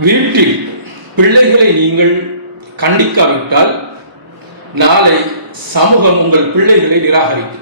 வீட்டில் பிள்ளைகளை நீங்கள் கண்டிக்காவிட்டால் நாளை சமூகம் உங்கள் பிள்ளைகளை நிராகரிக்கும்.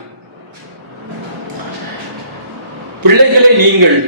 பிள்ளைகளை நீங்கள்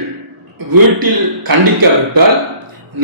வீட்டில் கண்டிக்காவிட்டால்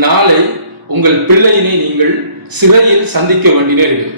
நாளை உங்கள் பிள்ளையினை நீங்கள் சிறையில் சந்திக்க வேண்டி நேரிடும்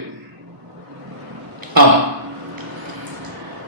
ஆம்.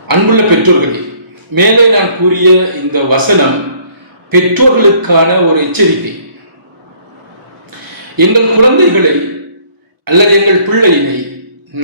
அன்புள்ள பெற்றோர்களே மேலே நான் கூறிய இந்த வசனம் பெற்றோர்களுக்கான ஒரு எச்சரிக்கை. எங்கள் குழந்தைகளை அல்லது எங்கள் பிள்ளையினை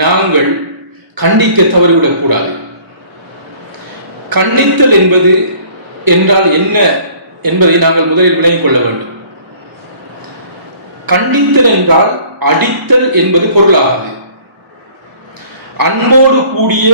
நாங்கள் கண்டிக்க தவறிவிடக் கூடாது. கண்டித்தல் என்பது என்றால் என்ன என்பதை நாங்கள் முதலில் விளங்கிக் கொள்ள வேண்டும். கண்டித்தல் என்றால் அடித்தல் என்பது பொருளாகாது. அன்போடு கூடிய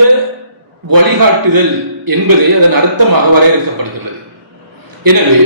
வழிகாட்டுதல் என்பது அதன் அர்த்தமாக வரையறுக்கப்படுகிறது எனவே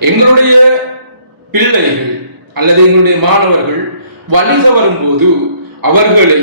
எங்களுடைய பிள்ளைகள் அல்லது எங்களுடைய மாணவர்கள் வழி வரும்போது அவர்களை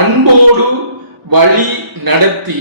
அன்போடு வழி நடத்தி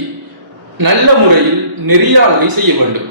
நல்ல முறையில் நெறியாளரை செய்ய வேண்டும்.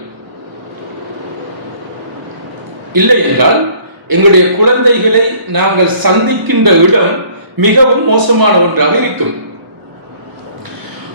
இல்லை என்றால் எங்களுடைய குழந்தைகளை நாங்கள் சந்திக்கின்ற இடம் மிகவும் மோசமான ஒன்றாக இருக்கும்.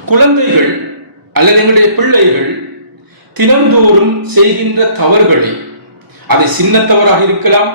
குழந்தைகள் அல்லது எங்களுடைய பிள்ளைகள் தினந்தோறும் செய்கின்ற தவறுகளை அது சின்ன தவறாக இருக்கலாம்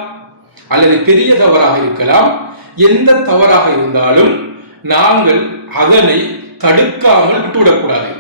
அல்லது பெரிய தவறாக இருக்கலாம். எந்த தவறாக இருந்தாலும் நாங்கள் அதனை தடுக்காமல் விட்டுவிடக்கூடாது.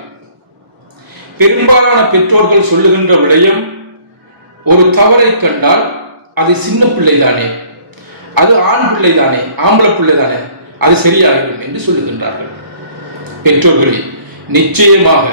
பெரும்பாலான பெற்றோர்கள் சொல்லுகின்ற விடயம் ஒரு தவறை கண்டால் அது சின்ன பிள்ளைதானே அது ஆண் பிள்ளைதானே ஆம்பளை பிள்ளைதானே அது சரியாகும் என்று சொல்லுகின்றார்கள். பெற்றோர்களே நிச்சயமாக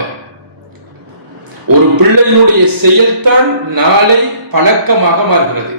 ஒரு பிள்ளையினுடைய செயல்தான் நாளை பழக்கமாக மாறுகிறது.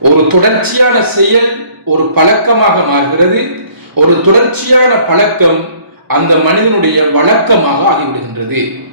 ஒரு தொடர்ச்சியான செயல் ஒரு பழக்கமாக மாறுகிறது. ஒரு தொடர்ச்சியான பழக்கம் அந்த மனிதனுடைய வழக்கமாக ஆகிவிடுகின்றது.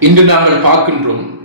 இன்று நாங்கள் பார்க்கின்றோம்.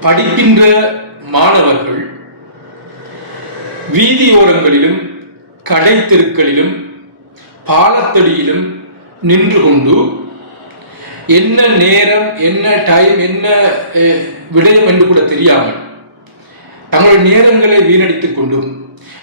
படிக்கின்ற மாணவர்கள் வீதியோரங்களிலும் கடை தெருக்களிலும் பாலத்தடியிலும் நின்று கொண்டு என்ன நேரம் என்ன டைம் என்ன விடயம் என்று கூட தெரியாமல் தங்களுடைய நேரங்களை வீணடித்துக் கொண்டும்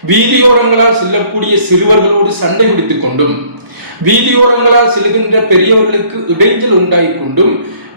வீதியோரங்களால் செல்லக்கூடிய சிறுவர்களோடு சண்டை பிடித்துக் கொண்டும் வீதியோரங்களால் செல்கின்ற பெரியவர்களுக்கு இடைஞ்சல் உண்டாகிக் கொண்டும்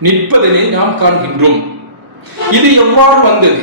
நிற்பதனை நாம் காண்கின்றோம். இது எவ்வாறு வந்தது?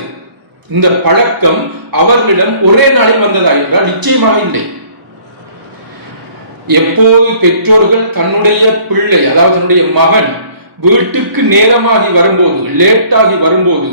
இந்த பழக்கம் அவர்களிடம் ஒரே நாளில் வந்ததா என்றால் நிச்சயமாக இல்லை. எப்போது பெற்றோர்கள் தன்னுடைய பிள்ளை அதாவது தன்னுடைய மகன் வீட்டுக்கு நேரமாகி வரும்போது லேட்டாகி வரும்போது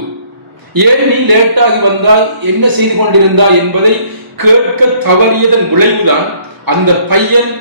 ஏன் நீ லேட்டாகி வந்தால் என்ன செய்து கொண்டிருந்தாய் என்பதை கேட்க தவறியதன் விளைவுதான் அந்த பையன்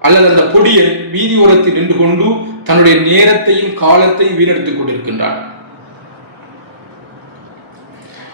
அல்லது அந்த பொடியன் வீதி ஓரத்தில் நின்று கொண்டு தன்னுடைய நேரத்தையும் காலத்தையும் வீணடித்துக் கொண்டிருக்கின்றான்.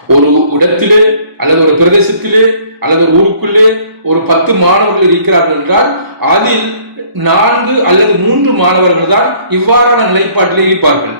ஒரு இடத்திலே அல்லது ஒரு பிரதேசத்திலே அல்லது ஒரு ஊருக்குள்ளே ஒரு பத்து மாணவர்கள் இருக்கிறார்கள் என்றால் அதில் நான்கு அல்லது மூன்று மாணவர்கள் தான் இவ்வாறான நிலைப்பாட்டிலே இருப்பார்கள்.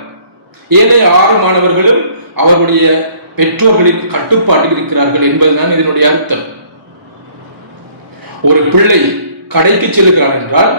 ஏனைய ஆறு மாணவர்களும் அவர்களுடைய பெற்றோர்களின் கட்டுப்பாட்டில் இருக்கிறார்கள் என்பதுதான் இதனுடைய அர்த்தம். ஒரு பிள்ளை கடைக்கு செல்லுகிறான் என்றால்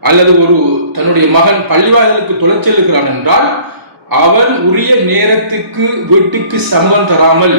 அல்லது ஒரு தன்னுடைய மகன் பள்ளிவாயலுக்கு தொலைச் செல்லுகிறான் என்றால் அவன் உரிய நேரத்துக்கு வீட்டுக்கு சம்பளம் தராமல்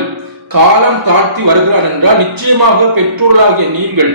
காலம் தாழ்த்தி வருகிறான் என்றால் நிச்சயமாக பெற்றோர்களாகிய நீங்கள்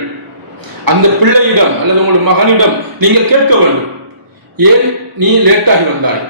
அந்த பிள்ளையிடம் அல்லது உங்களுடைய மகனிடம் நீங்கள் கேட்க வேண்டும். ஏன் நீ லேட்டாகி வந்தாய்?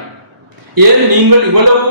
ஏன் நீங்கள் இவ்வளவு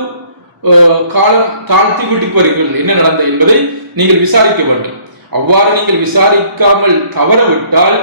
காலம் தாழ்த்தி வீட்டுக்கு வருகிறீர்கள்? என்ன நடந்தது என்பதை நீங்கள் விசாரிக்க வேண்டும். அவ்வாறு நீங்கள் விசாரிக்காமல் தவறவிட்டால்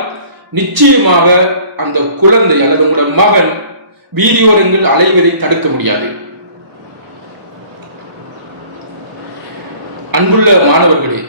நிச்சயமாக அந்த குழந்தை அல்லது உங்களுடைய மகன் வீதியோரங்கள் அலைவதை தடுக்க முடியாது. அன்புள்ள மாணவர்களே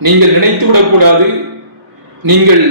நீங்கள் நினைத்து விடக்கூடாது நீங்கள்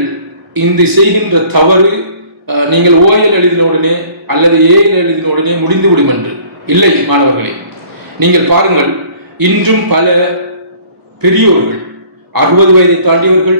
இந்த செய்கின்ற தவறு நீங்கள் ஓஎல் எழுதின உடனே அல்லது ஏஎல் எழுதின உடனே முடிந்துவிடும் என்று. இல்லை மாணவர்களே. நீங்கள் பாருங்கள் இன்றும் பல பெரியோர்கள் அறுபது வயதை தாண்டியவர்கள்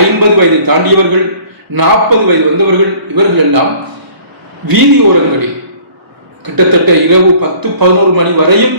ஐம்பது வயதை தாண்டியவர்கள் நாற்பது வயது வந்தவர்கள் இவர்கள் எல்லாம் வீதி ஓரங்களில் கிட்டத்தட்ட இரவு பத்து பதினோரு மணி வரையும்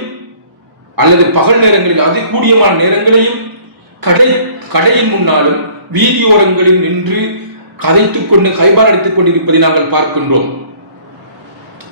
அல்லது பகல் நேரங்களில் அது கூடியமான நேரங்களையும் கடை கடையின் முன்னாலும் வீதியோரங்களில் நின்று கதைத்துக் கொண்டு கைபார் அடித்துக் கொண்டிருப்பதை நாங்கள் பார்க்கின்றோம்.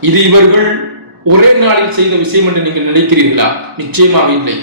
இது இவர்கள் ஒரே நாளில் செய்த விஷயம் என்று நீங்கள் நினைக்கிறீர்களா? நிச்சயமாக இல்லை.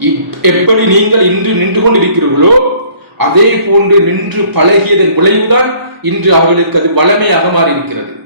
இப்- எப்படி நீங்கள் இன்று நின்று கொண்டிருக்கிறீர்களோ அதே போன்று நின்று பழகியதன் விளைவுதான் இன்று அவர்களுக்கு அது வளமையாக மாறியிருக்கிறது.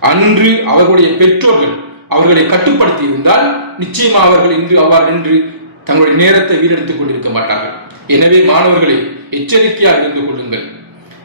அன்று அவர்களுடைய பெற்றோர்கள் அவர்களை கட்டுப்படுத்தி இருந்தால் நிச்சயமாக அவர்கள் இன்று அவ்வாறு நின்று தங்களுடைய நேரத்தை வீடெடுத்துக் கொண்டிருக்க மாட்டார்கள். எனவே மாணவர்களே எச்சரிக்கையாக இருந்து கொள்ளுங்கள்.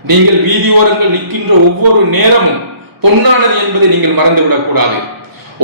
நீங்கள் வீதியோரங்கள் நிற்கின்ற ஒவ்வொரு நேரமும் பொன்னானது என்பதை நீங்கள் மறந்துவிடக்கூடாது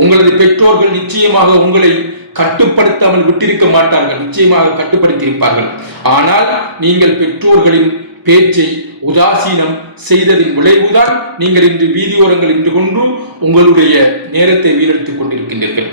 உங்களது பெற்றோர்கள் நிச்சயமாக உங்களை கட்டுப்படுத்தாமல் விட்டிருக்க மாட்டார்கள். நிச்சயமாக கட்டுப்படுத்தி இருப்பார்கள் ஆனால் நீங்கள் பெற்றோர்களின் பேச்சை உதாசீனம் செய்ததின் விளைவுதான் நீங்கள் இன்று வீதியோரங்கள் நின்று கொண்டு உங்களுடைய நேரத்தை வீணடித்துக் கொண்டிருக்கின்றீர்கள்.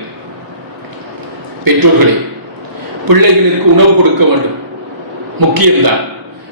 பெற்றோர்களே பிள்ளைகளுக்கு உணவு கொடுக்க வேண்டும். முக்கியம்தான்.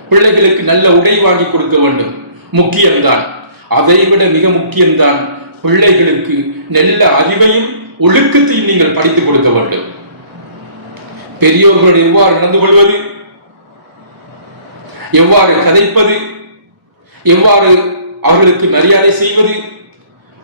பிள்ளைகளுக்கு நல்ல உடை வாங்கி கொடுக்க வேண்டும். முக்கியம்தான். அதைவிட மிக முக்கியம்தான் பிள்ளைகளுக்கு நல்ல அறிவையும் ஒழுக்கத்தையும் நீங்கள் படித்துக் கொடுக்க வேண்டும். பெரியோர்கள் எவ்வாறு நடந்து கொள்வது? எவ்வாறு கதைப்பது? எவ்வாறு அவர்களுக்கு மரியாதை செய்வது?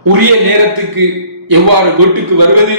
உரிய நேரத்துக்கு எவ்வாறு வீட்டுக்கு வருவது?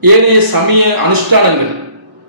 ஏனைய சமய அனுஷ்டானங்கள்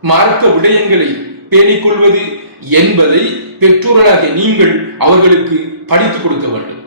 மார்க்க விடயங்களை பேணிக் கொள்வது என்பதை பெற்றோர்களாகிய நீங்கள் அவர்களுக்கு படித்துக் கொடுக்க வேண்டும்.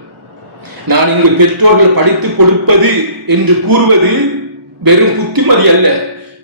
நான் இங்கு பெற்றோர்கள் படித்துக் கொடுப்பது என்று கூறுவது வெறும் புத்திமதி அல்ல.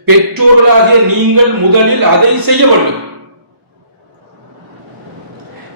பெற்றோர்களாகிய நீங்கள் முதலில் அதை செய்ய வேண்டும்.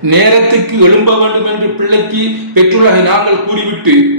நேரத்துக்கு எழும்ப வேண்டும் என்று பிள்ளைக்கு பெற்றோராக நாங்கள் கூறிவிட்டு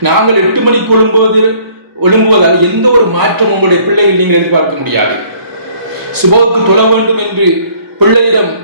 நாங்கள் எட்டு மணிக்கு எழும்போது எழும்புவதால் எந்த ஒரு மாற்றம் உங்களுடைய பிள்ளையில் நீங்கள் எதிர்பார்க்க முடியாது. சுபோவுக்கு தொழ வேண்டும் என்று பிள்ளையிடம்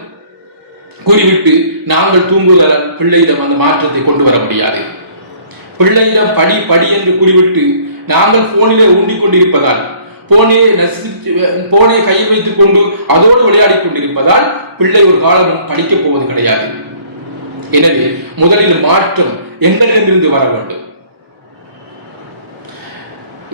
கூறிவிட்டு நாங்கள் தூங்குவதால் பிள்ளையிடம் அந்த மாற்றத்தை கொண்டு வர முடியாது. பிள்ளையிடம் படி படி என்று கூறிவிட்டு நாங்கள் போனிலே ஊண்டிக் கொண்டிருப்பதால் போனே நசித்து போனே கையில் வைத்துக் கொண்டு அதோடு விளையாடிக் கொண்டிருப்பதால் பிள்ளை ஒரு காலமும் படிக்கப் போவது கிடையாது. எனவே முதலில் மாற்றம் எங்களிடமிருந்து வர வேண்டும்.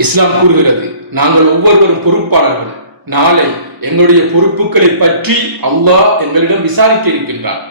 இஸ்லாம் கூறுகிறது நாங்கள் ஒவ்வொருவரும் பொறுப்பாளர்கள். நாளை எங்களுடைய பொறுப்புகளை பற்றி அல்லாஹ் எங்களிடம் விசாரிக்க இருக்கின்றார்.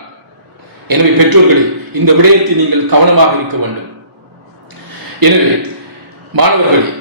எனவே பெற்றோர்களே இந்த விடயத்தை நீங்கள் கவனமாக இருக்க வேண்டும். எனவே மாணவர்களே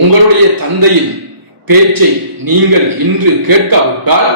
உங்களுடைய தந்தையின் பேச்சை நீங்கள் இன்று கேட்காவிட்டால்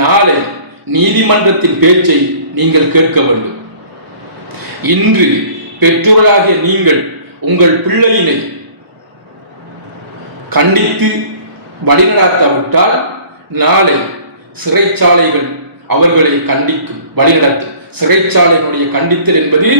நாளை நீதிமன்றத்தின் பேச்சை நீங்கள் கேட்க வேண்டும். இன்று பெற்றோராகிய நீங்கள் உங்கள் பிள்ளையினை கண்டித்து வழிநடத்தாவிட்டால் நாளை சிறைச்சாலைகள் அவர்களை கண்டிக்கும். வழிநடத்தும் சிறைச்சாலைகளுடைய கண்டித்தல் என்பது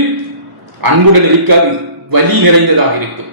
அன்புடன் இருக்காது வலி நிறைந்ததாக இருக்கும்.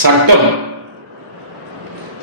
சட்டம்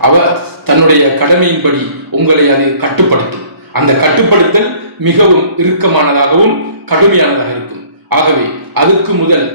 அவர் தன்னுடைய கடமையின்படி உங்களை அது கட்டுப்படுத்தும். அந்த கட்டுப்படுத்தல் மிகவும் இறுக்கமானதாகவும் கடுமையானதாக இருக்கும். ஆகவே அதுக்கு முதல்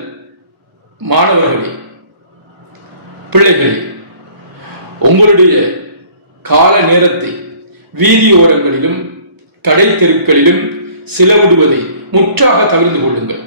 மாணவர்களே பிள்ளைகளே உங்களுடைய கால நேரத்தை வீதியோரங்களிலும் கடை தெருக்களிலும் செலவிடுவதை முற்றாக தவிர்த்து கொள்ளுங்கள்.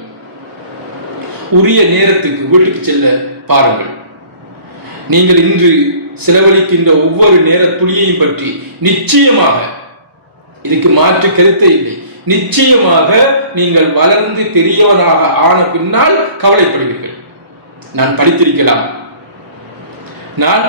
உரிய நேரத்துக்கு வீட்டுக்கு செல்ல பாருங்கள். நீங்கள் இன்று செலவழிக்கின்ற ஒவ்வொரு நேர துளியையும் பற்றி நிச்சயமாக இதுக்கு மாற்று கருத்தே இல்லை. நிச்சயமாக நீங்கள் வளர்ந்து பெரியவனாக ஆன பின்னால் கவலைப்படுவீர்கள். நான் படித்திருக்கலாம். நான்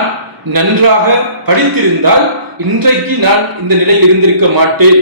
நன்றாக படித்திருந்தால் இன்றைக்கு நான் இந்த நிலையில் இருந்திருக்க மாட்டேன்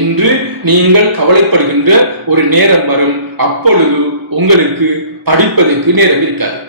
என்று நீங்கள் கவலைப்படுகின்ற ஒரு நேரம் வரும். அப்பொழுது உங்களுக்கு படிப்பதற்கு நேரம் இருக்காது.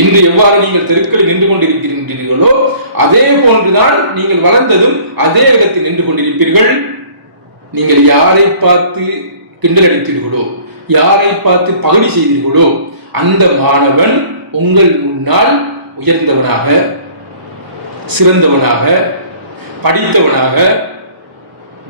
இன்று எவ்வாறு நீங்கள் தெருக்களில் நின்று கொண்டிருக்கின்றீர்களோ அதே போன்றுதான் நீங்கள் வளர்ந்ததும் அதே இடத்தில் நின்று கொண்டிருப்பீர்கள். நீங்கள் யாரை பார்த்து கிண்டல் அடித்தீர்களோ யாரை பார்த்து பகுதி செய்தீர்களோ அந்த மாணவன் உங்கள் முன்னால் உயர்ந்தவனாக சிறந்தவனாக படித்தவனாக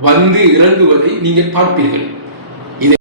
வந்து இறங்குவதை நீங்கள் பார்ப்பீர்கள்.